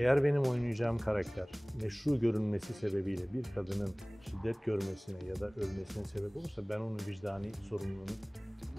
Eğer benim oynayacağım karakter meşru görünmesi sebebiyle bir kadının şiddet görmesine ya da ölmesine sebep olursa ben onun vicdani sorumluluğunu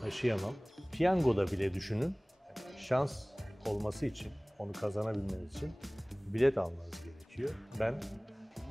taşıyamam. Piyangoda bile düşünün, şans olması için, onu kazanabilmeniz için bilet almanız gerekiyor. Ben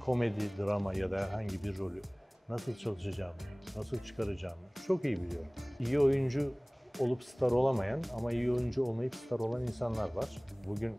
komedi, drama ya da herhangi bir rolü nasıl çalışacağımı, nasıl çıkaracağımı çok iyi biliyorum. İyi oyuncu olup star olamayan ama iyi oyuncu olmayıp star olan insanlar var. Bugün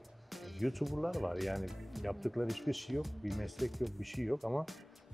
YouTuber'lar var yani yaptıkları hiçbir şey yok, bir meslek yok, bir şey yok ama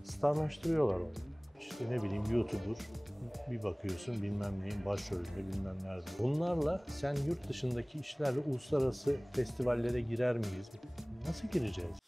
starlaştırıyorlar onu. İşte ne bileyim YouTuber, bir bakıyorsun bilmem neyin başrolünde bilmem nerede. Bunlarla sen yurt dışındaki işlerle uluslararası festivallere girer miyiz? Nasıl gireceğiz?